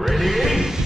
Ready?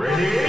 Ready?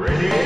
Ready?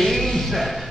game, set.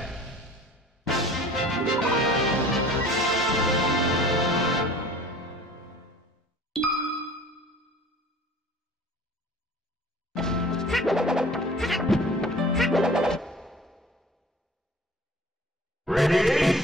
Ready?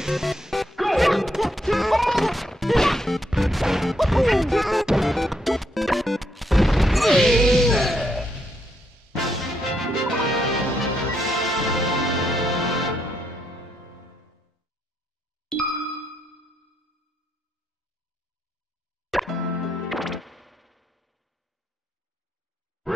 Go!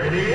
Ready?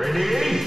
Ready?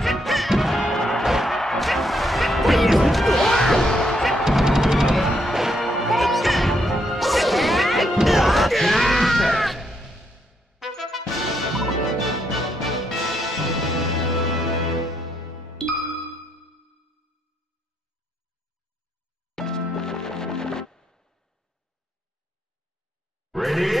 Ready?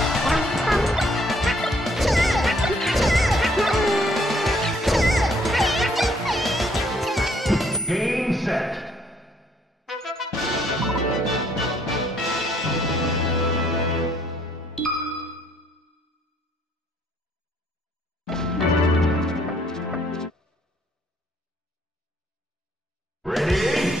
Ready?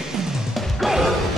Go!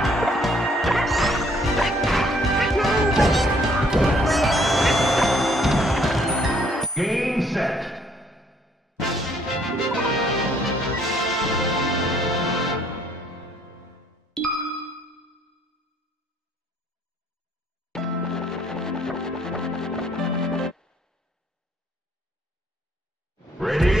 Ready?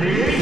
Ready?